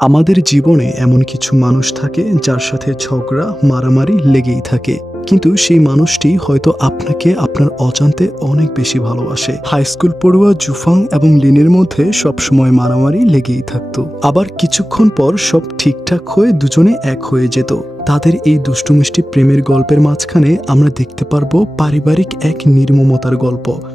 আমাদের জীবনে এমন কিছু মানুষ থাকে যার সাথে ঝগড়া, মারামারি লেগেই থাকে। কিন্তু সেই মানুষটি হয়তো আপনাকে আপনার অজান্তে অনেক বেশি ভালোবাসে। হাই স্কুল পড়ুয়া, জুফাং এবং লিনের মধ্যে সবসময় মারামারি লেগেই থাকতো। আবার কিছুক্ষণ পর সব ঠিকঠাক হয়ে দুজনে এক হয়ে যেত। তাদের এই দুষ্টুমিষ্টি প্রেমের গল্পের মাঝখানে আমরা দেখতে পারব পারিবারিক এক নির্মমতার গল্প।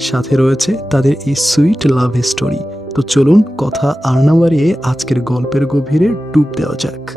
সাথে রয়েছে তাদের এই সুইট লাভ স্টোরি। তো চলুন কথা আর না বাড়িয়ে আজকের গল্পের গভীরে ডুব দেওয়া যাক।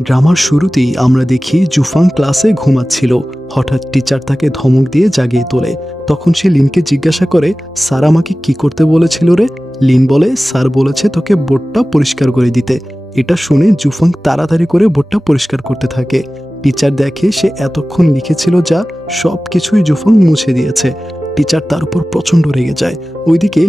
ড্রামার শুরুতেই আমরা দেখি জুফাং ক্লাসে ঘুমাচ্ছিল। হঠাৎ টিচার তাকে ধমক দিয়ে জাগিয়ে তোলে। তখন সে লিনকে জিজ্ঞাসা করে স্যার আমাকে কি করতে বলেছিল রে? লিন বলে, স্যার বলেছে তোকে বোর্ডটা পরিষ্কার করে দিতে। এটা শুনে জুফাং তাড়াতাড়ি করে বোর্ডটা পরিষ্কার করতে থাকে। টিচার দেখে সে এতক্ষণ লিখেছিল যা সব কিছুই জুফাং মুছে দিয়েছে। টিচার তার উপর প্রচণ্ড রেগে যায়। ওইদিকে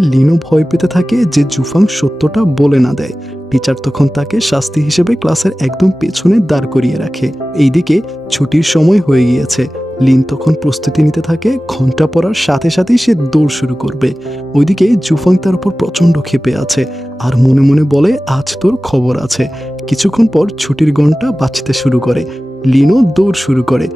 লিনও ভয় পেতে থাকে যে জুফাং সত্যটা বলে না দেয়। টিচার তখন তাকে শাস্তি হিসেবে ক্লাসের একদম পেছনে দাঁড় করিয়ে রাখে। এইদিকে ছুটির সময় হয়ে গিয়েছে। লিন তখন প্রস্তুতি নিতে থাকে, ঘণ্টা পড়ার সাথে সাথেই সে দৌড় শুরু করবে। ওইদিকে জুফাং তার উপর প্রচণ্ড ক্ষেপে আছে আর মনে মনে বলে, আজ তোর খবর আছে। কিছুক্ষণ পর ছুটির ঘণ্টা বাঁচতে শুরু করে। লিনও দৌড় শুরু করে,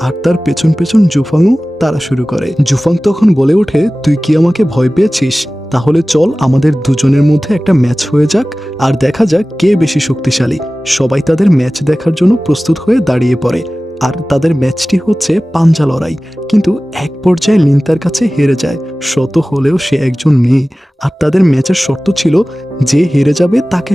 আর তার পেছন পেছন জুফাংও তারা শুরু করে। জুফাং তখন বলে ওঠে, তুই কি আমাকে ভয় পেয়েছিস? তাহলে চল আমাদের দুজনের মধ্যে একটা ম্যাচ হয়ে যাক, আর দেখা যাক কে বেশি শক্তিশালী। সবাই তাদের ম্যাচ দেখার জন্য প্রস্তুত হয়ে দাঁড়িয়ে পড়ে। আর তাদের ম্যাচটি হচ্ছে পাঞ্জা লড়াই। কিন্তু এক পর্যায়ে লিন তার কাছে হেরে যায়। শত হলেও সে একজন মেয়ে। আর তাদের ম্যাচের শর্ত ছিল, যে হেরে যাবে তাকে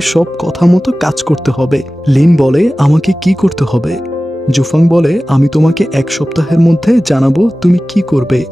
সব কথা মতো কাজ করতে হবে। লিন বলে, আমাকে কি করতে হবে? জুফাং বলে, আমি তোমাকে এক সপ্তাহের মধ্যে জানাব তুমি কি করবে।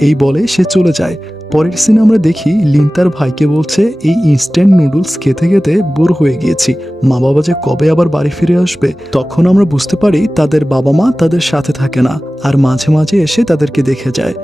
এই বলে সে চলে যায়। পরের সিনে আমরা দেখি লিন তার ভাইকে বলছে, এই ইনস্ট্যান্ট নুডলস খেতে খেতে বোর হয়ে গিয়েছি। মা বাবা যে কবে আবার বাড়ি ফিরে আসবে, তখন আমরা বুঝতে পারি তাদের বাবা মা তাদের সাথে থাকে না। আর মাঝে মাঝে এসে তাদেরকে দেখে যায়।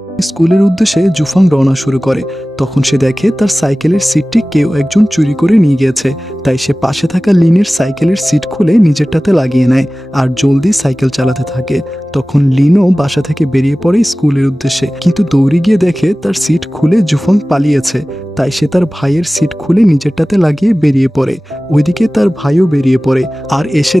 স্কুলের উদ্দেশ্যে জুফাং রওনা শুরু করে। তখন সে দেখে তার সাইকেলের সিটটি কেউ একজন চুরি করে নিয়ে গিয়েছে। তাই সে পাশে থাকা লিনের সাইকেলের সিট খুলে নিজেরটাতে লাগিয়ে নেয় আর জলদি সাইকেল চালাতে থাকে। তখন লিনও বাসা থেকে বেরিয়ে পড়ে স্কুলের উদ্দেশ্যে। কিন্তু দৌড়ে গিয়ে দেখে তার সিট খুলে জুফাং পালিয়েছে। তাই সে তার ভাইয়ের সিট খুলে নিজেরটাতে লাগিয়ে বেরিয়ে পড়ে। ওইদিকে তার ভাইও বেরিয়ে পড়ে আর এসে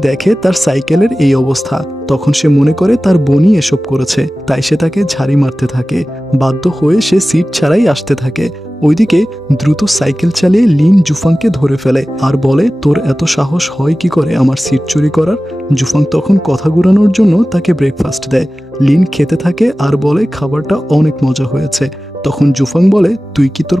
দেখে তার সাইকেলের এই অবস্থা। তখন সে মনে করে তার বোনই এসব করেছে। তাই সে তাকে ঝাড়ি মারতে থাকে। বাধ্য হয়ে সে সিট ছাড়াই আসতে থাকে। ওইদিকে দ্রুত সাইকেল চালিয়ে লিন জুফাংকে ধরে ফেলে। আর বলে, তোর এত সাহস হয় কি করে আমার সিট চুরি করার? জুফাং তখন কথা ঘুরানোর জন্য তাকে ব্রেকফাস্ট দেয়। লিন খেতে থাকে আর বলে, খাবারটা অনেক মজা হয়েছে। তখন জুফাং বলে, তুই কি তোর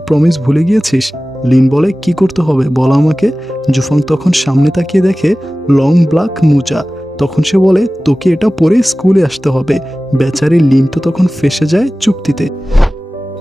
প্রমিস ভুলে গিয়েছিস? লিন বলে, কি করতে হবে? বলা আমাকে। জুফাং তখন সামনে তাকিয়ে দেখে লং ব্ল্যাক মোজা। তখন সে বলে, তোকে এটা পরে স্কুলে আসতে হবে। বেচারি লিন তো তখন ফেসে যায় চুক্তিতে।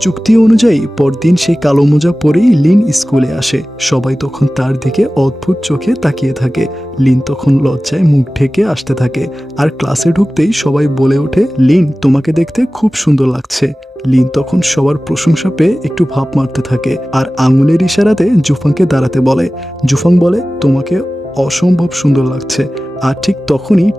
চুক্তি অনুযায়ী পরদিন সেই কালো মোজা পরেই লিন স্কুলে আসে। সবাই তখন তার দিকে অদ্ভুত চোখে তাকিয়ে থাকে। লিন তখন লজ্জায় মুখ ঢেকে আসতে থাকে। আর ক্লাসে ঢুকতেই সবাই বলে ওঠে, লিন, তোমাকে দেখতে খুব সুন্দর লাগছে। লিন তখন সবার প্রশংসা পেয়ে একটু ভাব মারতে থাকে। আর আঙুলের ইশারাতে জুফাংকে দাঁড়াতে বলে। জুফাং বলে, তোমাকে অসম্ভব সুন্দর লাগছে। আর ঠিক তখনই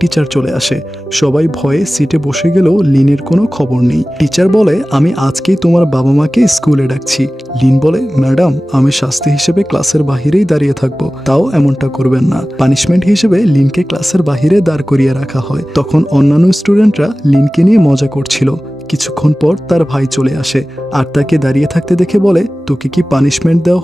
টিচার চলে আসে। সবাই ভয়ে সিটে বসে গেলেও লিনের কোনো খবর নেই। টিচার বলে, আমি আজকেই তোমার বাবা মাকে স্কুলে ডাকছি। লিন বলে, ম্যাডাম, আমি শাস্তি হিসেবে ক্লাসের বাহিরেই দাঁড়িয়ে থাকব। তাও এমনটা করবেন না। পানিশমেন্ট হিসেবে লিনকে ক্লাসের বাহিরে দাঁড় করিয়ে রাখা হয়। তখন অন্যান্য স্টুডেন্টরা লিনকে নিয়ে মজা করছিল। কিছুক্ষণ পর তার ভাই চলে আসে। আর তাকে দাঁড়িয়ে থাকতে দেখে বলে, তোকে কি পানিশমেন্ট দেওয়া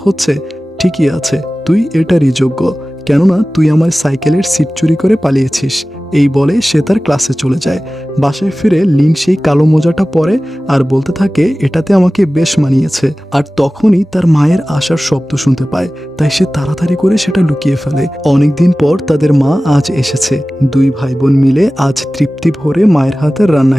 হচ্ছে? ঠিকই আছে। তুই এটারই যোগ্য। কেননা তুই আমার সাইকেলের সিট চুরি করে পালিয়েছিস। এই বলে সে তার ক্লাসে চলে যায়। বাসায় ফিরে লিন সেই কালো মোজাটা পরে আর বলতে থাকে, এটাতে আমাকে বেশ মানিয়েছে। আর তখনই তার মায়ের আসার শব্দ শুনতে পায়। তাই সে তাড়াতাড়ি করে সেটা লুকিয়ে ফেলে। অনেকদিন পর তাদের মা আজ এসেছে। দুই ভাই বোন মিলে আজ তৃপ্তি ভরে মায়ের হাতের রান্না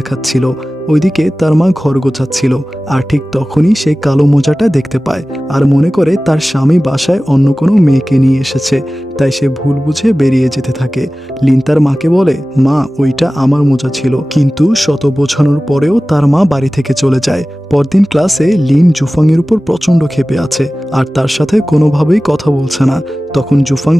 খাচ্ছিল। ওইদিকে তার মা ঘর গোছাচ্ছিল, আর ঠিক তখনই সে কালো মোজাটা দেখতে পায় আর মনে করে তার স্বামী বাসায় অন্য কোনো মেয়েকে নিয়ে এসেছে, তাই সে ভুল বুঝে বেরিয়ে যেতে থাকে। লিন তার মাকে বলে, মা, ওইটা আমার মোজা ছিল। কিন্তু শত বোঝানোর পরেও তার মা বাড়ি থেকে চলে যায়। পরদিন ক্লাসে লিন জুফাংয়ের উপর প্রচণ্ড ক্ষেপে আছে, আর তার সাথে কোনোভাবেই কথা বলছে না। তখন জুফাং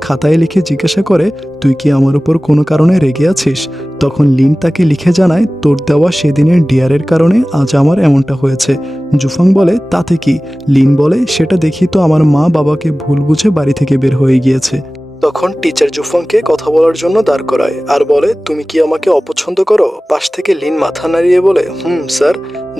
খাতায় লিখে জিজ্ঞাসা করে, তুই কি আমার উপর কোনো কারণে রেগে আছিস? তখন লিন তাকে লিখে জানায়, তোর দেওয়া সেদিনের ডিয়ারের কারণে আজ আমার এমনটা হয়েছে। জুফাং বলে, তাতে কি? লিন বলে, সেটা দেখি তো আমার মা বাবাকে ভুল বুঝে বাড়ি থেকে বের হয়ে গিয়েছে। তখন টিচার জুফাংকে কথা বলার জন্য দাঁড় করায় আর বলে, তুমি কি আমাকে অপছন্দ করো? পাশ থেকে লিন মাথা নাড়িয়ে বলে, হুম, স্যার।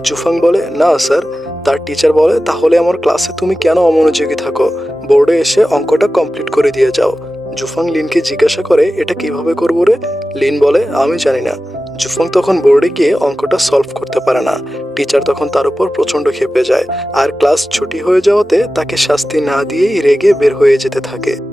জুফাং বলে, না, স্যার। তার টিচার বলে, তাহলে আমার ক্লাসে তুমি কেন অমনোযোগী থাকো? বোর্ডে এসে অঙ্কটা কমপ্লিট করে দিয়ে যাও। জুফাং লিনকে জিজ্ঞাসা করে, এটা কীভাবে করব রে? লিন বলে, আমি জানি না। জুফং তখন বোর্ডে গিয়ে অঙ্কটা সলভ করতে পারে না। টিচার তখন তার উপর প্রচণ্ড খেপে যায়। আর ক্লাস ছুটি হয়ে যাওয়াতে তাকে শাস্তি না দিয়েই রেগে বের হয়ে যেতে থাকে।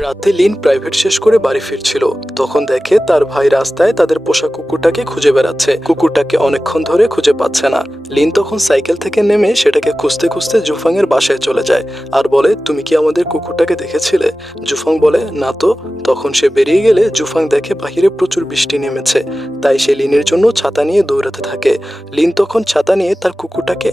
রাতে লিন প্রাইভেট শেষ করে বাড়ি ফিরছিল। তখন দেখে তার ভাই রাস্তায় তাদের পোষা কুকুরটাকে খুঁজে বেড়াচ্ছে। কুকুরটাকে অনেকক্ষণ ধরে খুঁজে পাচ্ছে না। লিন তখন সাইকেল থেকে নেমে সেটাকে খুঁজতে খুঁজতে জুফাং এর বাসায় চলে যায় আর বলে, তুমি কি আমাদের কুকুরটাকে দেখেছিলে? জুফাং বলে, না তো। তখন সে বেরিয়ে গেলে জুফাং দেখে বাহিরে প্রচুর বৃষ্টি নেমেছে। তাই সে লিনের জন্য ছাতা নিয়ে দৌড়াতে থাকে। লিন তখন ছাতা নিয়ে তার কুকুরটাকে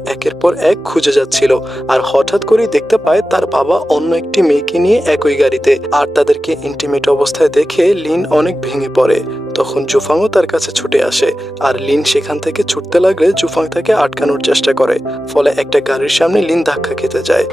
একের পর এক খুঁজে যাচ্ছিল। আর হঠাৎ করেই দেখতে পায় তার বাবা অন্য একটি মেয়েকে নিয়ে একই গাড়িতে। আর তাদেরকে ইন্টিমেট অবস্থায় দেখে লিন অনেক ভেঙে পড়ে। তখন জুফাংও তার কাছে ছুটে আসে, আর লিন সেখান থেকে ছুটতে লাগলে জুফাং তাকে আটকানোর চেষ্টা করে, ফলে একটা গাড়ির সামনে লিন ধাক্কা খেতে যায়।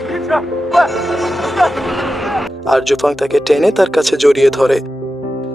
আর জুফাং তাকে টেনে তার কাছে জড়িয়ে ধরে।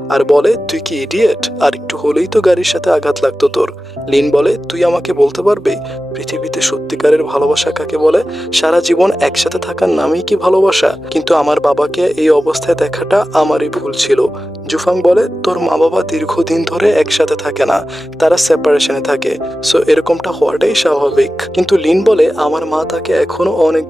আর বলে, তুই কি ইডিয়েট আর একটু হলেই তো গাড়ির সাথে আঘাত লাগতো তোর। লিন বলে, তুই আমাকে বলতে পারবি? পৃথিবীতে সত্যিকারের ভালোবাসা কাকে বলে? সারা জীবন একসাথে থাকার নামেই কি ভালোবাসা? কিন্তু আমার বাবাকে এই অবস্থায় দেখাটা আমারই ভুল ছিল। জুফাং বলে, তোর মা বাবা দীর্ঘদিন ধরে একসাথে থাকে না, তারা সেপারেশনে থাকে। সো এরকমটা হওয়াটাই স্বাভাবিক। কিন্তু লিন বলে, আমার মা তাকে এখনও অনেক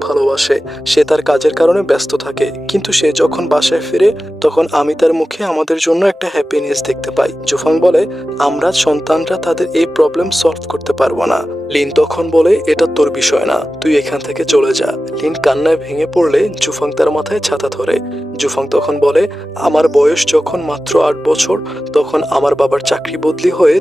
ভালোবাসে। সে তার কাজের কারণে ব্যস্ত থাকে। কিন্তু সে যখন বাসায় ফিরে, তখন আমি তার মুখে আমাদের জন্য একটা হ্যাপিনেস দেখতে পাই। জুফাং বলে, আমরা সন্তানরা তাদের এই প্রবলেম সলভ করতে পারব না। লিন তখন বলে, এটা তোর বিষয় না, তুই এখান থেকে চলে যা। লিন কান্নায় ভেঙে পড়লে জুফাং তার মাথায় ছাতা ধরে। জুফাং তখন বলে, আমার বয়স যখন মাত্র আট বছর, তখন আমার বাবার চাকরি বদলি হয়ে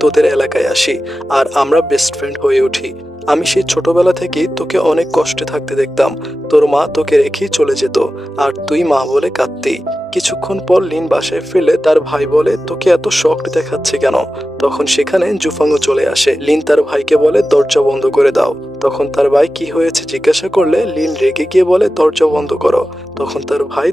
তোদের এলাকায় আসি আর আমরা বেস্ট ফ্রেন্ড হয়ে উঠি। আমি সেই ছোটবেলা থেকেই তোকে অনেক কষ্টে থাকতে দেখতাম। তোর মা তোকে রেখেই চলে যেত আর তুই মা বলে কাঁদতি। কিছুক্ষণ পর লিন বাসায় ফেলে তার ভাই বলে, তোকে এত শখ দেখাচ্ছে কেন? তখন সেখানে জুফাঙ্গও চলে আসে। লিন তার ভাইকে বলে, দরজা বন্ধ করে দাও। তখন তার ভাই কি হয়েছে জিজ্ঞাসা করলে লিন রেগে গিয়ে বলে, দরজা বন্ধ করো। তখন তার ভাই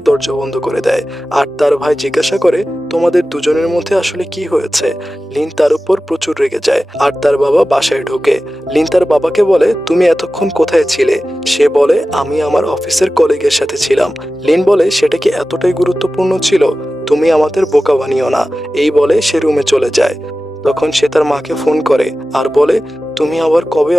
দরজা বন্ধ করে দেয়। আর তার ভাই জিজ্ঞাসা করে, তোমাদের দুজনের মধ্যে আসলে কি হয়েছে? লিন তার উপর প্রচুর রেগে যায় আর তার বাবা বাসায় ঢোকে। লিন তার বাবাকে বলে, তুমি এতক্ষণ কোথায় ছিলে? সে বলে, আমি আমার অফিসের কলিগের সাথে ছিলাম। লিন বলে, সেটা কি এতটাই গুরুত্বপূর্ণ ছিল? তুমি আমাদের বোকা বানিও না। এই বলে সে রুমে চলে যায়। তখন সে তার মাকে ফোন করে আর বলে, তুমি আবার কবে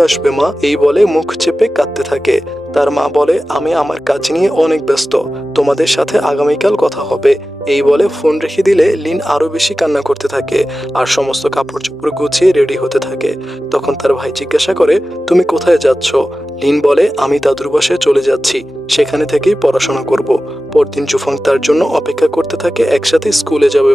আসবে মা? এই বলে মুখ চেপে কাঁদতে থাকে। তার মা বলে, আমি আমার কাজ নিয়ে অনেক ব্যস্ত। তোমাদের সাথে আগামীকাল কথা হবে। এই বলে ফোন রেখে দিলে লিন আরও বেশি কান্না করতে থাকে আর সমস্ত কাপড় চোপড় গুছিয়ে রেডি হতে থাকে। তখন তার ভাই জিজ্ঞাসা করে, তুমি কোথায় যাচ্ছ? লিন বলে, আমি দাদুর বাসায় চলে যাচ্ছি। সেখানে থেকেই পড়াশোনা করব। পরদিন জুফাং তার জন্য অপেক্ষা করতে থাকে, একসাথে স্কুলে যাবে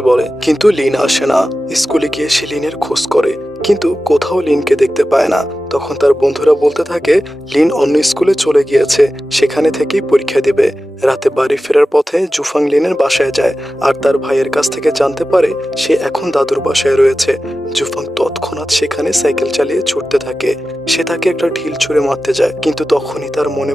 বলে। কিন্তু লিন আসে না। স্কুলে গিয়ে সে লিনের খোঁজ করে। কিন্তু কোথাও লিনকে দেখতে পায় না। তখন তার বন্ধুরা বলতে থাকে, লিন অন্য স্কুলে চলে গিয়েছে, সেখানে থেকেই পরীক্ষা দেবে। রাতে বাড়ি ফেরার পথে জুফাং লিনের বাসায় যায়, আর তার ভাইয়ের কাছ থেকে জানতে পারে, সে এখন দাদুর বাসায় রয়েছে। জুফাং তৎক্ষণাৎ সেখানে সাইকেল চালিয়ে ছুটতে থাকে। সে তাকে একটা ঢিল ছুঁড়ে মারতে যায়, কিন্তু তখনই তার মনে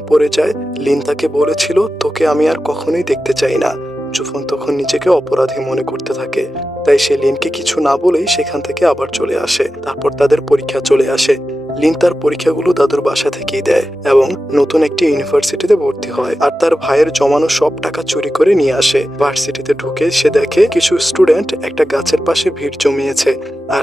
পড়ে যায়, লিন তাকে বলেছিল, তোকে আমি আর কখনোই দেখতে চাই না। জুফাং তখন নিজেকে অপরাধী মনে করতে থাকে, তাই সে লিনকে কিছু না বলেই সেখান থেকে আবার চলে আসে। তারপর তাদের পরীক্ষা চলে আসে। লিন তার পরীক্ষাগুলো দাদুর বাসা থেকেই দেয় এবং নতুন একটি ইউনিভার্সিটিতে ভর্তি হয় আর তার ভাইয়ের জমানো সব টাকা চুরি করে নিয়ে আসে। ভার্সিটিতে ঢুকে সে দেখে কিছু স্টুডেন্ট একটা গাছের পাশে ভিড় জমিয়েছে আর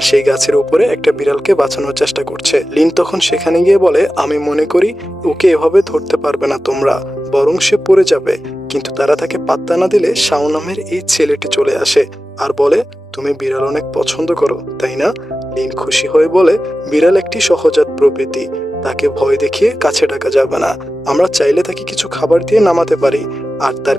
সেই গাছের উপরে একটা বিড়ালকে বাঁচানোর চেষ্টা করছে। লিন তখন সেখানে গিয়ে বলে, আমি মনে করি ওকে এভাবে ধরতে পারবে না তোমরা, বরং সে পড়ে যাবে। কিন্তু তারা তাকে পাত্তা না দিলে শাও নামের এই ছেলেটি চলে আসে আর বলে, তুমি বিড়াল অনেক পছন্দ করো, তাই না? লিন খুশি হয়ে বলে, বিড়াল একটি সহজাত প্রবৃত্তি তাকে ভয় দেখিয়ে কাছে ডাকা যাবে না। আমরা চাইলে তাকে কিছু খাবার দিয়ে নামাতে পারি। আর তার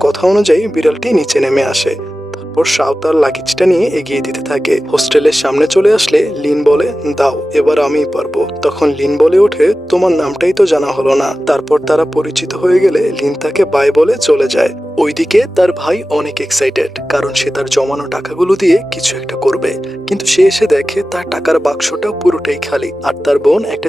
কথা অনুযায়ী বিড়ালটি নিচে নেমে আসে। তারপর শাও তার লাগেজটা নিয়ে এগিয়ে দিতে থাকে। হোস্টেলের সামনে চলে আসলে লিন বলে, দাও, এবার আমি পারব। তখন লিন বলে ওঠে, তোমার নামটাই তো জানা হলো না। তারপর তারা পরিচিত হয়ে গেলে লিন তাকে বাই বলে চলে যায়। ওইদিকে তার ভাই অনেক এক্সাইটেড কারণ সে তার জমানো টাকাগুলো দিয়ে কিছু একটা করবে। কিন্তু সে এসে দেখে তার টাকার বাক্সটা পুরোটাই খালি, আর তার বোন একটা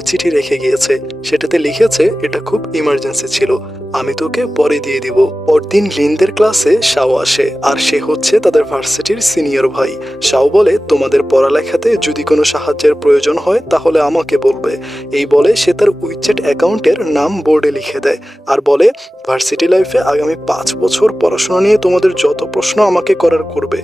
চিঠি রেখে গিয়েছে। সেটাতে লিখেছে, এটা খুব ইমার্জেন্সি ছিল, আমি তোকে পরে দিয়ে দিব। পরদিন লিনদের ক্লাসে শাও আসে, আর সে হচ্ছে তাদের ভার্সিটির সিনিয়র ভাই। শাও বলে, তোমাদের পড়ালেখাতে যদি কোনো সাহায্যের প্রয়োজন হয়, তাহলে আমাকে বলবে। এই বলে সে তার উইচ্যাট অ্যাকাউন্টের নাম বোর্ডে লিখে দেয়, আর বলে, ভার্সিটি লাইফে আগামী পাঁচ বছর পড়াশোনা নিয়ে তোমাদের যত প্রশ্ন আমাকে করার করবে,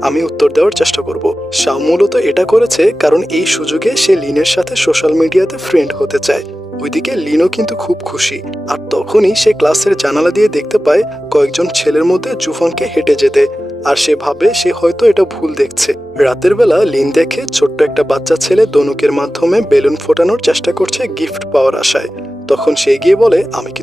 আমি উত্তর দেওয়ার চেষ্টা করব। শাও মূলত এটা করেছে কারণ এই সুযোগে সে লিনের সাথে সোশ্যাল মিডিয়াতে ফ্রেন্ড হতে চায়। ওইদিকে লিনও কিন্তু খুব খুশি। আর তখনই সে ক্লাসের জানালা দিয়ে দেখতে পায় কয়েকজন ছেলের মধ্যে জুফাংকে হেঁটে যেতে। আর সে ভাবে সে হয়তো এটা ভুল দেখছে। রাতের বেলা লিন দেখে ছোট্ট একটা বাচ্চা ছেলে দনুকের মাধ্যমে বেলুন ফোটানোর চেষ্টা করছে গিফট পাওয়ার আশায়। তখন সে গিয়ে বলে, আমি কি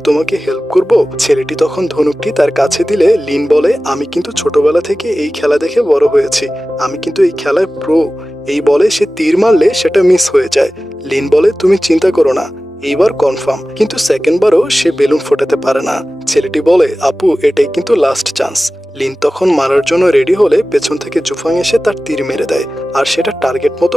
তোমাকে হেল্প করব? ছেলেটি তখন ধনুকটি তার কাছে দিলে লিন বলে, আমি কিন্তু ছোটবেলা থেকে এই খেলা দেখে বড় হয়েছি। আমি কিন্তু এই খেলায় প্রো এই বলে সে তীর মারলে সেটা মিস হয়ে যায়। লিন বলে, তুমি চিন্তা করো না। এইবার কনফার্ম কিন্তু সেকেন্ড বারও সে বেলুন ফোটাতে পারে না। ছেলেটি বলে, আপু, এটাই কিন্তু লাস্ট চান্স লিন তখন মারার জন্য রেডি হলে পেছন থেকে জুফাং এসে তার তীর মেরে দেয়, আর সেটা টার্গেট মতো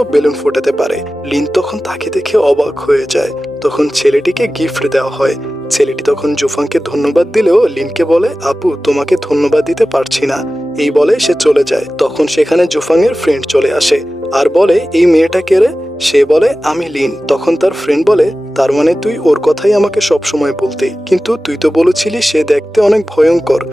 বেলুন ফোটাতে পারে। লিন তখন তাকে দেখে অবাক হয়ে যায়। তখন ছেলেটিকে গিফট দেওয়া হয়। ছেলেটি তখন জুফাংকে ধন্যবাদ দিলেও লিনকে বলে, আপু, তোমাকে ধন্যবাদ দিতে পারছি না। এই বলে সে চলে যায়। তখন সেখানে জুফাংয়ের ফ্রেন্ড চলে আসে আর বলে, এই মেয়েটা কে রে? সে বলে, আমি লিন। তখন তার ফ্রেন্ড বলে, তার মানে তুই ওর কথাই আমাকে সব সময় বলতে। কিন্তু তুই তো বলেছিলি সে দেখতে অনেক ভয়ঙ্কর।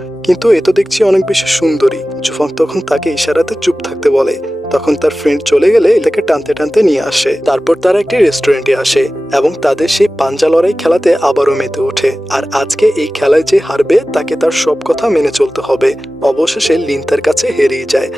কিন্তু এ তো দেখছি অনেক বেশি সুন্দরী। জুফাং তখন তাকে ইশারাতে চুপ থাকতে বলে। তখন তার ফ্রেন্ড চলে গেলে এটাকে টানতে টানতে নিয়ে আসে। তারপর তারা একটি রেস্টুরেন্টে আসে এবং তাদের সেই পাঞ্জা লড়াই খেলাতে আবারও মেতে ওঠে। আর আজকে এই খেলায় যে হারবে, তাকে তার সব কথা মেনে চলতে হবে। অবশেষে লিন তার কাছে হেরিয়ে যায়।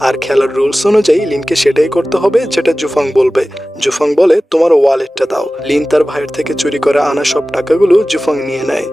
আর খেলার রুলস অনুযায়ী লিনকে সেটাই করতে হবে যেটা জুফাং বলবে। জুফাং বলে, তোমার ওয়ালেটটা দাও। লিন তার ভাইয়ের থেকে চুরি করে আনা সব টাকাগুলো জুফাং নিয়ে নেয়।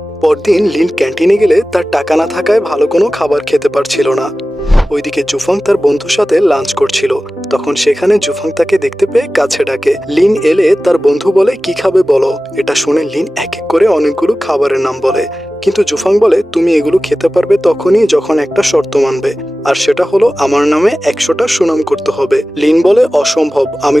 পরদিন লিন ক্যান্টিনে গেলে তার টাকা না থাকায় ভালো কোনো খাবার খেতে পারছিল না। ওইদিকে জুফাং তার বন্ধুর সাথে লাঞ্চ করছিল। তখন সেখানে জুফাং তাকে দেখতে পেয়ে কাছে ডাকে। লিন এলে তার বন্ধু বলে, কি খাবে বলো? এটা শুনে লিন এক এক করে অনেকগুলো খাবারের নাম বলে। কিন্তু জুফাং বলে, তুমি এগুলো খেতে পারবে তখনই যখন একটা শর্ত মানবে। আর সেটা হলো, আমার নামে একশোটা সুনাম করতে হবে। লিন বলে, অসম্ভব, আমি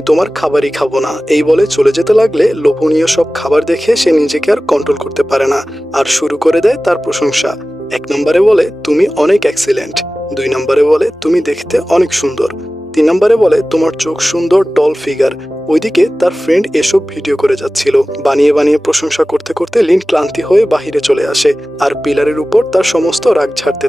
তোমার খাবারই খাব না। এই বলে চলে যেতে লাগলে, লোভনীয় সব খাবার দেখে সে নিজেকে আর কন্ট্রোল করতে পারে না। আর শুরু করে দেয় তার প্রশংসা। এক নম্বরে বলে, তুমি অনেক এক্সিলেন্ট দুই নম্বরে বলে, তুমি দেখতে অনেক সুন্দর। তিন নম্বরে বলে, তোমার চোখ সুন্দর টল ফিগার ওইদিকে তার ফ্রেন্ড এসব ভিডিও করে যাচ্ছিল। বানিয়ে বানিয়ে প্রশংসা করতে করতে লিন ক্লান্তি হয়ে বাহিরে চলে আসে আর পিলারের উপর তার সমস্ত রাগ ঝাড়তে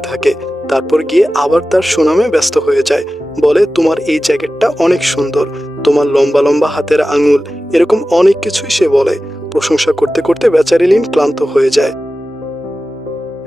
থাকে। তারপর গিয়ে আবার তার সুনামে ব্যস্ত হয়ে যায়। বলে, তোমার এই জ্যাকেটটা অনেক সুন্দর। তোমার লম্বা লম্বা হাতের আঙুল। এরকম অনেক কিছুই সে বলে। প্রশংসা করতে করতে বেচারি লিন ক্লান্ত হয়ে যায়।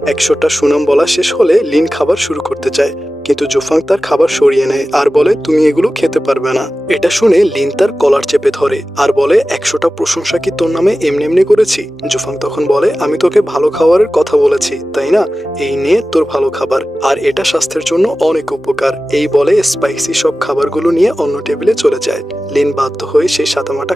একশোটা সুনাম বলা শেষ হলে লিন খাবার শুরু করতে চায়। কিন্তু জুফাং তার খাবার সরিয়ে নেয় আর বলে, তুমি এগুলো খেতে পারবে না। এটা শুনে লিন তার কলার চেপে ধরে আর বলে, একশোটা প্রশংসা কি তোর নামে এমনি এমনি করেছি? জুফাং তখন বলে, আমি তোকে ভালো খাবারের কথা বলেছি, তাই না? এই নিয়ে তোর ভালো খাবার, আর এটা স্বাস্থ্যের জন্য অনেক উপকার। এই বলে স্পাইসি সব খাবারগুলো নিয়ে অন্য টেবিলে চলে যায়। লিন বাধ্য হয়ে সেই সাতামাটা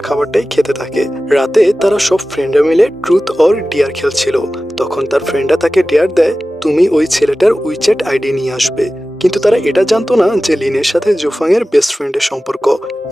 খাবারটাই খেতে থাকে। রাতে তারা সব ফ্রেন্ডরা মিলে ট্রুথ অর ডিয়ার খেলছিল। তখন তার ফ্রেন্ডরা তাকে ডিয়ার দেয়, তুমি ওই ছেলেটার উইচ্যাট আইডি নিয়ে আসবে। কিন্তু তারা এটা জানতো না যে লিনের সাথে জুফাং এর বেস্ট ফ্রেন্ডের সম্পর্ক।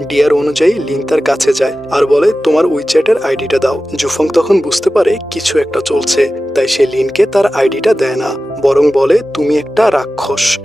ডিয়ার অনুযায়ী লিন তার কাছে যায় আর বলে, তোমার উইচ্যাটের আইডিটা দাও। জুফং তখন বুঝতে পারে কিছু একটা চলছে, তাই সে লিনকে তার আইডিটা দেয় না, বরং বলে, তুমি একটা রাক্ষস।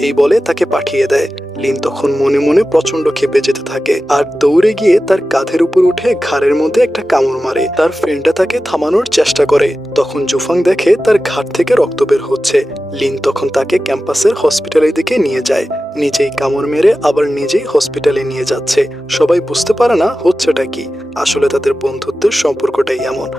এই বলে তাকে পাঠিয়ে দেয়। লিন তখন মনে মনে প্রচণ্ড ক্ষেপে যেতে থাকে আর দৌড়ে গিয়ে তার কাঁধের উপর উঠে ঘাড়ের মধ্যে একটা কামড় মারে। তার ফ্রেন্ডটা তাকে থামানোর চেষ্টা করে। তখন জুফাং দেখে তার ঘাট থেকে রক্ত বের হচ্ছে। লিন তখন তাকে ক্যাম্পাসের হসপিটালের দিকে নিয়ে যায়। নিজেই কামড় মেরে আবার নিজেই হসপিটালে নিয়ে যাচ্ছে। সবাই বুঝতে পারে না হচ্ছেটা কি। আসলে তাদের বন্ধুত্বের সম্পর্কটাই এমন।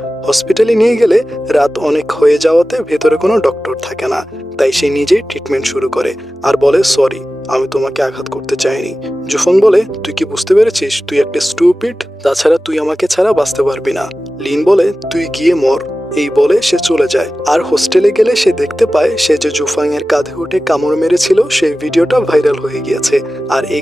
হসপিটালে নিয়ে গেলে রাত অনেক হয়ে যাওয়াতে ভেতরে কোনো ডক্টর থাকে না। তাই সে নিজেই ট্রিটমেন্ট শুরু করে। আর বলে, সরি। আমি তোমাকে আঘাত করতে চাইনি। জুফং বলে, তুই কি বুঝতে পেরেছিস? তুই একটা স্টুপিড তাছাড়া তুই আমাকে ছাড়া বাঁচতে পারবি না। লিন বলে, তুই গিয়ে মর। এই বলে সে চলে যায়। আর হোস্টেলে গেলে সে দেখতে পায়, সে যে জুফাং এর কাঁধে উঠে কামড় মেরেছিল, সেই ভিডিওটা ভাইরাল হয়ে গিয়েছে। আর এই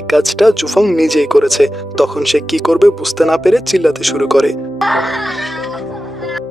কাজটা জুফাং নিজেই করেছে। তখন সে কি করবে বুঝতে না পেরে চিল্লাতে শুরু করে।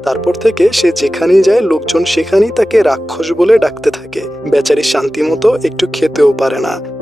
তারপর থেকে সে যেখানেই যায়, লোকজন সেখানেই তাকে রাক্ষস বলে ডাকতে থাকে। বেচারি শান্তি মতো একটু খেতেও পারে না।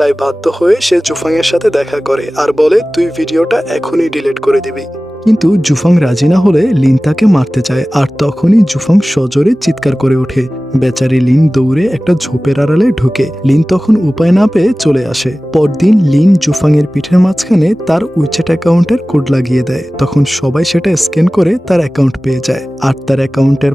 তাই বাধ্য হয়ে সে জুফাংয়ের সাথে দেখা করে আর বলে, তুই ভিডিওটা এখনই ডিলিট করে দিবি। কিন্তু জুফাং রাজি না হলে লিন তাকে মারতে চায়, আর তখনই জুফাং সজোরে চিৎকার করে ওঠে। বেচারি লিন দৌড়ে একটা ঝোপের আড়ালে ঢুকে। লিন তখন উপায় না পেয়ে চলে আসে। পরদিন লিন জুফাংয়ের পিঠের মাঝখানে তার উইচ্যাট অ্যাকাউন্টের কোড লাগিয়ে দেয়। তখন সবাই সেটা স্ক্যান করে তার অ্যাকাউন্ট পেয়ে যায়। আর তার অ্যাকাউন্টের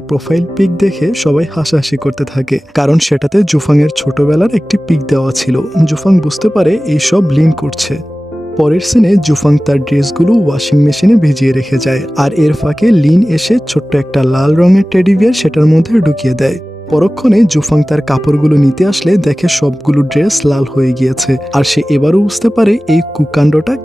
প্রোফাইল পিক দেখে সবাই হাসাহাসি করতে থাকে। কারণ সেটাতে জুফাংয়ের ছোটবেলার একটি পিক দেওয়া ছিল। জুফাং বুঝতে পারে এইসব লিন করছে। পরের সিনে জুফাং তার ড্রেসগুলো ওয়াশিং মেশিনে ভিজিয়ে রেখে যায় আর এর ফাঁকে লিন এসে ছোট্ট একটা লাল রঙের টেডি বিয়ার সেটার মধ্যে ঢুকিয়ে দেয়। পরক্ষণে জুফাং তার কাপড়গুলো নিতে আসলে দেখে সবগুলো ড্রেস লাল হয়ে গিয়েছে আর সে এবারও বুঝতে পারে এই কুকাণ্ডটা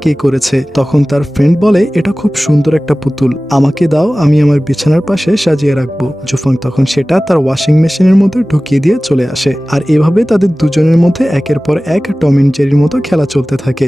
কে করেছে। তখন তার ফ্রেন্ড বলে, এটা খুব সুন্দর একটা পুতুল, আমাকে দাও, আমি আমার বিছানার পাশে সাজিয়ে রাখব। জুফাং তখন সেটা তার ওয়াশিং মেশিনের মধ্যে ঢুকিয়ে দিয়ে চলে আসে। আর এভাবে তাদের দুজনের মধ্যে একের পর এক টম এন্ড জেরির মতো খেলা চলতে থাকে।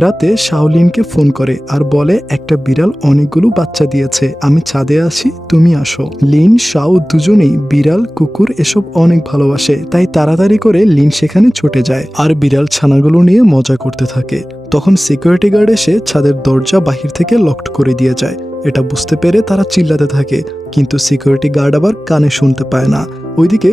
রাতে শাওলিনকে ফোন করে আর বলে, একটা বিড়াল অনেকগুলো বাচ্চা দিয়েছে, আমি ছাদে আসি, তুমি আসো। লিন, শাও দুজনেই বিড়াল, কুকুর এসব অনেক ভালোবাসে, তাই তাড়াতাড়ি করে লিন সেখানে ছুটে যায়। আর বিড়াল ছানাগুলো নিয়ে মজা করতে থাকে। তখন সিকিউরিটি গার্ড এসে ছাদের দরজা বাহির থেকে লকড করে দিয়ে যায়। এটা বুঝতে পেরে তারা চিল্লাতে থাকে, কিন্তু সিকিউরিটি গার্ড আবার কানে শুনতে পায় না। ওইদিকে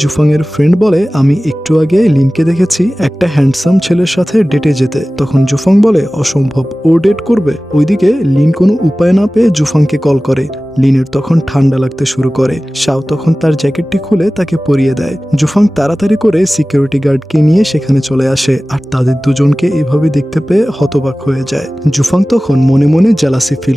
জুফাংয়ের ফ্রেন্ড বলে, আমি একটু আগে লিনকে দেখেছি, একটা হ্যান্ডসাম ছেলের সাথে ডেটে যেতে। তখন জুফাং বলে, অসম্ভব, ও ডেট করবে? ওইদিকে লিন কোনো উপায় না পেয়ে জুফাংকে কল করে। লিনের তখন ঠান্ডা লাগতে শুরু করে। শাও তখন তার জ্যাকেটটি খুলে তাকে পরিয়ে দেয়। জুফাং তাড়াতাড়ি করে সিকিউরিটি গার্ডকে নিয়ে সেখানে চলে আসে, আর তাদের দুজনকে এভাবে দেখতে পেয়ে হতবাক হয়ে যায়। জুফাং তখন মনে মনে জেলাসি ফিল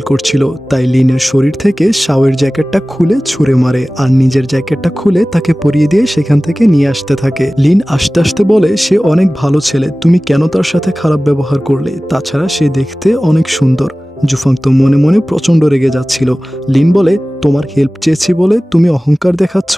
করছিল, তাই লিনের শরীর থেকে শাওয়ের জ্যাকেটটা খুলে ছুঁড়ে মারে আর নিজের জ্যাকেটটা খুলে তাকে পরিয়ে দিয়ে সেখান থেকে নিয়ে আসতে থাকে। লিন আস্তে আস্তে বলে, সে অনেক ভালো ছেলে, তুমি কেন তার সাথে খারাপ ব্যবহার করলে? তাছাড়া সে দেখতে অনেক সুন্দর। জুফাং তো মনে মনে প্রচণ্ড রেগে যাচ্ছিল। লিন বলে, তোমার হেল্প চেয়েছি বলে তুমি অহংকার দেখাচ্ছ?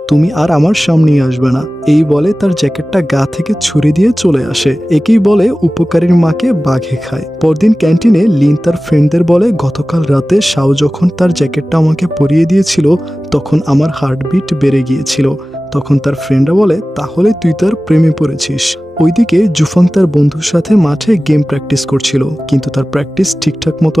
তুমি আর আমার সামনেই আসবে না। এই বলে তার জ্যাকেটটা গা থেকে ছুরি দিয়ে চলে আসে। একেই বলে উপকারীর মাকে বাঘে খায়। পরদিন ক্যান্টিনে লিন তার ফ্রেন্ডদের বলে, গতকাল রাতে শাও যখন তার জ্যাকেটটা আমাকে পরিয়ে দিয়েছিল, তখন আমার হার্টবিট বেড়ে গিয়েছিল। তখন তার ফ্রেন্ডরা বলে, তাহলে তুই তার প্রেমে পড়েছিস। ওইদিকে জুফাং তার বন্ধুর সাথে মাঠে গেম প্র্যাকটিস করছিল, কিন্তু তার প্র্যাকটিস ঠিকঠাক মতো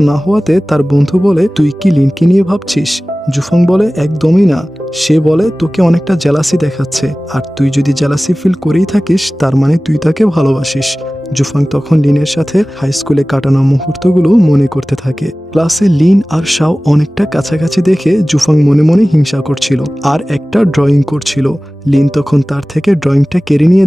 না হওয়াতে তার বন্ধু বলে, তুই কি লিনকে নিয়ে ভাবছিস? জুফং বলে, একদমই না। সে বলে, তোকে অনেকটা জেলাসি দেখাচ্ছে, আর তুই যদি জেলাসি ফিল করেই থাকিস, তার মানে তুই তাকে ভালোবাসিস। জুফাং তখন লিনের সাথে হাই স্কুলে কাটানো মুহূর্তগুলো মনে করতে থাকে। ক্লাসে লিন আর শাও অনেকটা কাছাকাছি দেখে জুফাং মনে মনে হিংসা করছিল আর একটা ড্রয়িং করছিল। লিন তখন তার থেকে ড্রয়িংটা কেড়ে নিয়ে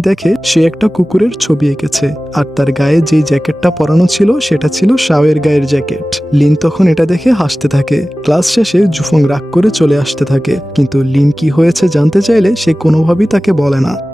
দেখে সে একটা কুকুরের ছবি এঁকেছে আর তার গায়ে যেই জ্যাকেটটা পরানো ছিল সেটা ছিল শাওয়ের গায়ের জ্যাকেট। লিন তখন এটা দেখে হাসতে থাকে। ক্লাস শেষে জুফং রাগ করে চলে আসতে থাকে। কিন্তু লিন কি হয়েছে জানতে চাইলে সে কোনোভাবেই তাকে বলে না।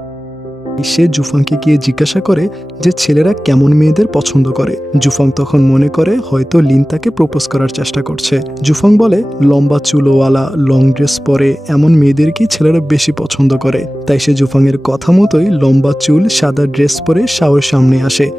সে জুফাংকে গিয়ে জিজ্ঞাসা করে যে ছেলেরা কেমন মেয়েদের পছন্দ করে। জুফাং তখন মনে করে হয়তো লিন তাকে প্রপোজ করার চেষ্টা করছে। জুফাং বলে, লম্বা চুলোওয়ালা লং ড্রেস পরে এমন মেয়েদেরকেই ছেলেরা বেশি পছন্দ করে? তাই সে জুফাংয়ের কথা মতোই লম্বা চুল, সাদা ড্রেস পরে শাওয়ের সামনে আসে।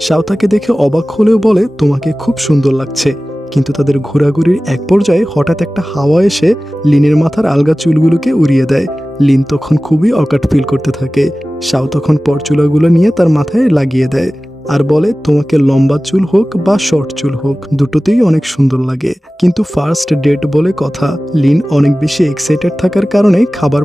শাও তাকে দেখে অবাক হলেও বলে, তোমাকে খুব সুন্দর লাগছে। কিন্তু তাদের ঘোরাঘুরির এক পর্যায়ে হঠাৎ একটা হাওয়া এসে লিনের মাথার আলগা চুলগুলোকে উড়িয়ে দেয়। লিন তখন খুবই অকাট ফিল করতে থাকে। শাও তখন পরচুলাগুলো নিয়ে তার মাথায় লাগিয়ে দেয় আর বলে, তোমাকে লম্বা চুল হোক বা শর্ট চুল হোক, দুটোতেই অনেক সুন্দর লাগে। কিন্তু ফার্স্ট ডেট বলে কথা, লিন অনেক বেশি এক্সাইটেড থাকার কারণে খাবার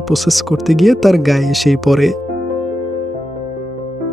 প্রসেস করতে গিয়ে তার গায়ে এসেই পড়ে।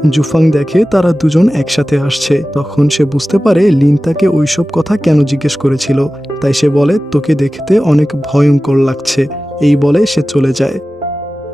জুফাং দেখে তারা দুজন একসাথে আসছে। তখন সে বুঝতে পারে লিন তাকে ওইসব কথা কেন জিজ্ঞেস করেছিল। তাই সে বলে, তোকে দেখতে অনেক ভয়ঙ্কর লাগছে। এই বলে সে চলে যায়।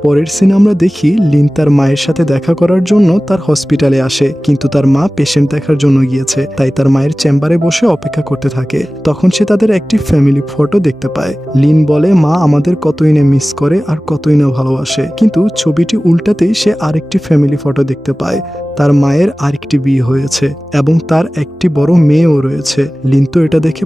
পরের সিনে আমরা দেখি লিন তার মায়ের সাথে দেখা করার জন্য তার হসপিটালে আসে, কিন্তু তার মা পেশেন্ট দেখার জন্য গিয়েছে, তাই তার মায়ের চেম্বারে বসে অপেক্ষা করতে থাকে। তখন সে তাদের একটি ফ্যামিলি ফটো দেখতে পায়। লিন বলে, মা আমাদের কতই না মিস করে আর কতই না ভালোবাসে। কিন্তু ছবিটি উল্টাতেই সে আরেকটি ফ্যামিলি ফটো দেখতে পায়। তার মায়ের আরেকটি বিয়ে হয়েছে এবং তার একটি বড় মেয়েও রয়েছে। লিন তো এটা দেখে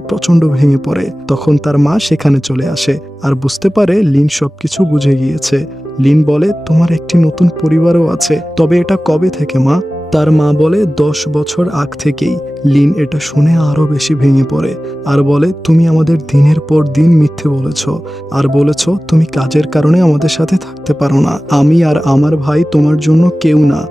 প্রচণ্ড ভেঙে পড়ে। তখন তার মা সেখানে চলে আসে। আর বুঝতে পারে, লিন সবকিছু বুঝে গিয়েছে। লিন বলে, তোমার একটি নতুন পরিবারও আছে। তবে এটা কবে থেকে, মা? তার মা বলে, দশ বছর আগ থেকেই। লিন এটা শুনে আরও বেশি ভেঙে পড়ে আর বলে, তুমি আমাদের দিনের পর দিন মিথ্যে বলেছ আর বলেছ তুমি কাজের কারণে আমাদের সাথে থাকতে পারো না। আমি আর আমার ভাই তোমার জন্য কেউ না।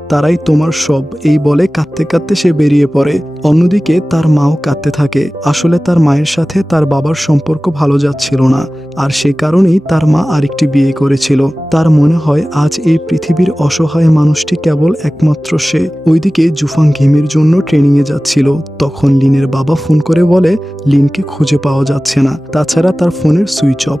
তারাই তোমার সব। এই বলে কাঁদতে কাঁদতে সে বেরিয়ে পড়ে। অন্যদিকে তার মাও কাঁদতে থাকে। আসলে তার মায়ের সাথে তার বাবার সম্পর্ক ভালো যাচ্ছিল না। আর সে কারণেই তার মা আরেকটি বিয়ে করেছিল। তার মনে হয় আজ এই পৃথিবীর অসহায় মানুষটি কেবল একমাত্র সে। ওইদিকে জুফাং ঘিমের জন্য ট্রেনিংয়ে যাচ্ছিল। তখন লিনের বাবা ফোন করে বলে, লিনকে খুঁজে পাওয়া যাচ্ছে না। তাছাড়া তার ফোনের সুইচ অফ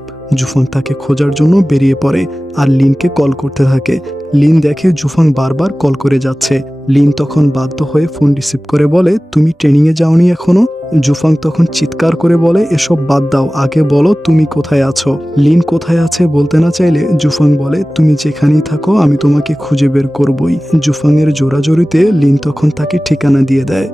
জুফাং তাকে খোঁজার জন্য বেরিয়ে পড়ে আর লিনকে কল করতে থাকে। লিন দেখে জুফাং বারবার কল করে যাচ্ছে। লিন তখন বাধ্য হয়ে ফোন রিসিভ করে বলে, তুমি ট্রেনিংয়ে যাওনি এখনও? জুফাং তখন চিৎকার করে বলে, এসব বাদ দাও, আগে বলো তুমি কোথায় আছো? লিন কোথায় আছে বলতে না চাইলে জুফাং বলে, তুমি যেখানেই থাকো, আমি তোমাকে খুঁজে বের করবই। জুফাং জুফাংয়ের জোরাজোরিতে লিন তখন তাকে ঠিকানা দিয়ে দেয়।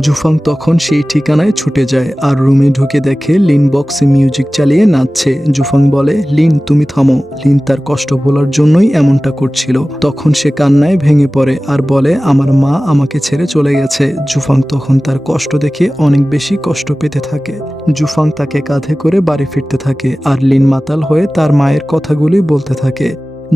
জুফাং তখন সেই ঠিকানায় ছুটে যায় আর রুমে ঢুকে দেখে লিন বক্সে মিউজিক চালিয়ে নাচছে। জুফাং বলে, লিন, তুমি থামো। লিন তার কষ্ট ভোলার জন্যই এমনটা করছিল। তখন সে কান্নায় ভেঙে পড়ে আর বলে, আমার মা আমাকে ছেড়ে চলে গেছে। জুফাং তখন তার কষ্ট দেখে অনেক বেশি কষ্ট পেতে থাকে। জুফাং তাকে কাঁধে করে বাড়ি ফিরতে থাকে আর লিন মাতাল হয়ে তার মায়ের কথাগুলি বলতে থাকে।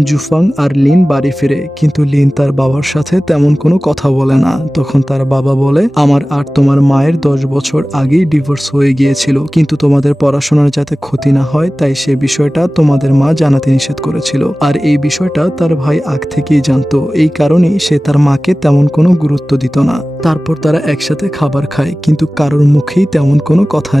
জুফাং আর লিন বাড়ি ফিরে, কিন্তু লিন তার বাবার সাথে তেমন কোনো কথা বলে না। তখন তার বাবা বলে, আমার আর তোমার মায়ের দশ বছর আগেই ডিভোর্স হয়ে গিয়েছিল, কিন্তু তোমাদের পড়াশোনার যাতে ক্ষতি না হয়, তাই সে বিষয়টা তোমাদের মা জানাতে নিষেধ করেছিল। আর এই বিষয়টা তার ভাই আগ থেকেই জানতো। এই কারণেই সে তার মাকে তেমন কোনো গুরুত্ব দিত না। তারপর তারা একসাথে খাবার খায়, কিন্তু কারোর মুখেই তেমন কোনো কথা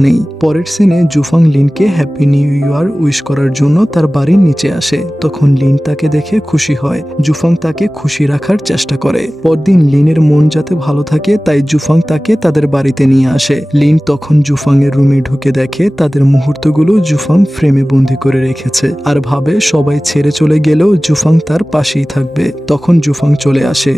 নেই। পরের সিনে জুফাং লিনকে হ্যাপি নিউ ইয়ার উইশ করার জন্য তার বাড়ির নিচে আসে। তখন লিন তাকে দেখে খুশি হয়। জুফাং তাকে খুশি রাখার চেষ্টা করে। পরদিন লিনের মন যাতে ভালো থাকে, তাই জুফাং তাকে তাদের বাড়িতে নিয়ে আসে। লিন তখন জুফাং এর রুমে ঢুকে দেখে তাদের মুহূর্তগুলো জুফাং ফ্রেমে বন্দি করে রেখেছে আর ভাবে সবাই ছেড়ে চলে গেলেও জুফাং তার পাশেই থাকবে। তখন জুফাং চলে আসে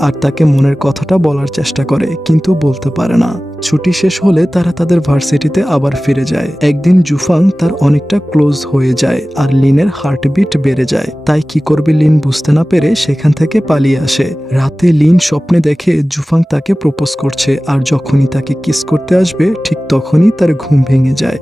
আর তাকে মনের কথাটা বলার চেষ্টা করে, কিন্তু বলতে পারে না। ছুটি শেষ হলে তারা তাদের ভার্সিটিতে আবার ফিরে যায়। একদিন জুফাং তার অনেকটা ক্লোজ হয়ে যায় আর লিনের হার্টবিট বেড়ে যায়। তাই কি করবে লিন বুঝতে না পেরে সেখান থেকে পালিয়ে আসে। রাতে লিন স্বপ্নে দেখে জুফাং তাকে প্রপোজ করছে আর যখনই তাকে কিস করতে আসবে, ঠিক তখনই তার ঘুম ভেঙে যায়।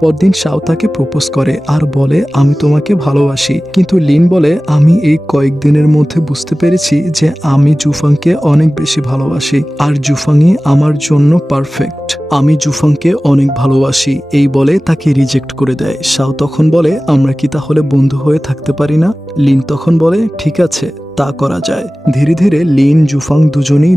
পরদিন শাও তাকে প্রপোজ করে আর বলে, আমি তোমাকে ভালোবাসি। কিন্তু লিন বলে, আমি এই কয়েকদিনের মধ্যে বুঝতে পেরেছি যে আমি জুফাংকে অনেক বেশি ভালোবাসি। আর জুফাংই আমার জন্য পারফেক্ট আমি জুফাংকে অনেক ভালোবাসি, এই বলে তাকে রিজেক্ট করে দেয়। শাও তখন বলে, আমরা কি তাহলে বন্ধু হয়ে থাকতে পারি না? লিন তখন বলে, ঠিক আছে, তা করা যায়। ধীরে ধীরে লিন জুফাং দুজনেই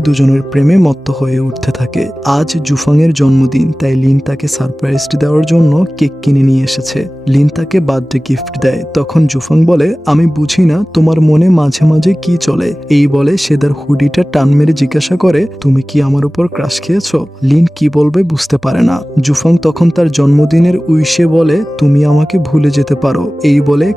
দুজনের প্রেমে মত্ত হয়ে উঠতে থাকে। আজ জুফাংয়ের জন্মদিন, তাই লিন তাকে সারপ্রাইজ দেওয়ার জন্য কেক কিনে নিয়ে এসেছে। লিন তাকে বার্থডে গিফট দেয়। তখন জুফাং বলে, আমি বুঝি না তোমার মনে মাঝে মাঝে কি চলে? এই বলে সে তার হুডিটা টান মেরে জিজ্ঞাসা করে, তুমি কি আমার উপর ক্রাশ খেয়েছো? লিন কি বলবে বুঝতে পারে না। জুফং তখন তার জন্মদিনের উইশে বলে, তুমি আমাকে ভুলে যেতে পারো। এই বলে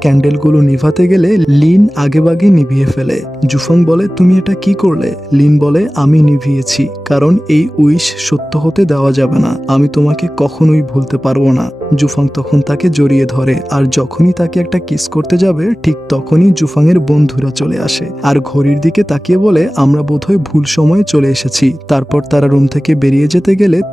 ক্যান্ডেলগুলো নিভাতে গেলে লিন আগেভাগে নিভিয়ে ফেলে। জুফং বলে, তুমি এটা কি করলে? লিন বলে, আমি নিভিয়েছি, কারণ এই উইশ সত্য হতে দেওয়া যাবে না। আমি তোমাকে কখনোই ভুলতে পারব না। জুফাং তখন তাকে জড়িয়ে ধরে, আর যখনই তাকে একটা কিস করতে যাবে, ঠিক তখনই জুফাংয়ের বন্ধুরা চলে আসে, আর ঘড়ির দিকে তাকিয়ে বলে, আমরা বোধহয় ভুল সময়ে চলে এসেছি। তারপর তারা রুম থেকে বেরিয়ে যেতে গেলে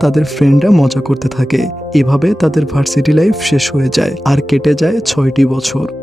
তাদের ফ্রেন্ডরা মজা করতে থাকে। এভাবে তাদের ভার্সিটি লাইফ শেষ হয়ে যায়, আর কেটে যায় ছয়টি বছর।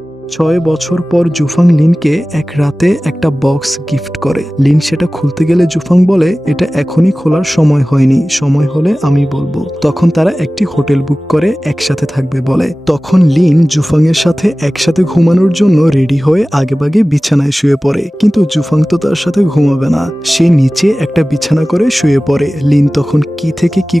ছয় বছর পর জুফাং লিনকে এক রাতে একটা বক্স গিফট করে। লিন সেটা খুলতে গেলে জুফাং বলে, এটা এখনই খোলার সময় হয়নি, সময় হলে আমি বলব। তখন তারা একটি হোটেল বুক করে একসাথে থাকবে বলে। তখন লিন জুফাং এর সাথে একসাথে ঘুমানোর জন্য রেডি হয়ে আগেভাগে বিছানায় শুয়ে পড়ে। কিন্তু জুফাং তো তার সাথে ঘুমাবে না। সে নিচে একটা বিছানা করে শুয়ে পড়ে। লিন তখন কি থেকে কি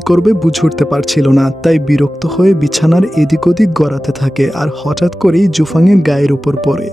করবে বুঝে উঠতে পারছিল না। তাই বিরক্ত হয়ে বিছানার এদিক ওদিক গড়াতে থাকে। আর হঠাৎ করেই জুফাংয়ের গায়ের উপর পড়ে।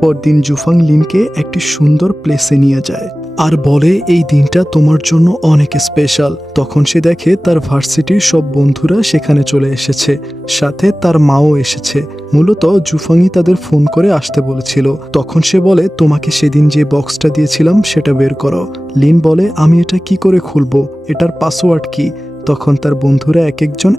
পরদিন জুফাং লিনকে একটি সুন্দর প্লেসে নিয়ে যায় আর বলে, এই দিনটা তোমার জন্য অনেক স্পেশাল তখন সে দেখে তার ভার্সিটির সব বন্ধুরা সেখানে চলে এসেছে। সাথে তার মাও এসেছে। মূলত জুফাংই তাদের ফোন করে আসতে বলেছিল। তখন সে বলে, তোমাকে সেদিন যে বক্সটা দিয়েছিলাম সেটা বের করো। লিন বলে, আমি এটা কি করে খুলবো? এটার পাসওয়ার্ড কি? তখন তার বন্ধুরা এক একজন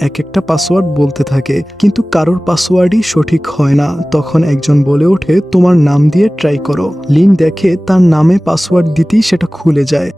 এক একটা পাসওয়ার্ড বলতে থাকে। কিন্তু কারোর পাসওয়ার্ডই সঠিক হয় না। তখন একজন বলে ওঠে, তোমার নাম দিয়ে ট্রাই করো। লিন দেখে তার নামে পাসওয়ার্ড দিতেই সেটা খুলে যায়।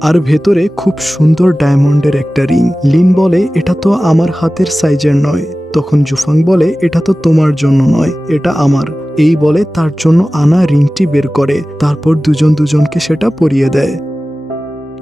আর ভেতরে খুব সুন্দর ডায়মন্ডের একটা রিং। লিন বলে, এটা তো আমার হাতের সাইজের নয়। তখন জুফাং বলে, এটা তো তোমার জন্য নয়, এটা আমার। এই বলে তার জন্য আনা রিংটি বের করে। তারপর দুজন দুজনকে সেটা পরিয়ে দেয়।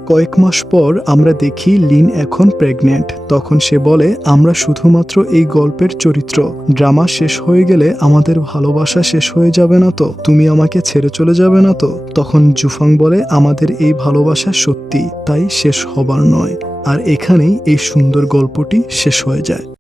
কয়েক মাস পর আমরা দেখি লিন এখন প্রেগন্যান্ট। তখন সে বলে, আমরা শুধুমাত্র এই গল্পের চরিত্র। ড্রামা শেষ হয়ে গেলে আমাদের ভালোবাসা শেষ হয়ে যাবে না তো? তুমি আমাকে ছেড়ে চলে যাবে না তো? তখন জুফাং বলে, আমাদের এই ভালোবাসা সত্যি, তাই শেষ হবার নয়। আর এখানেই এই সুন্দর গল্পটি শেষ হয়ে যায়।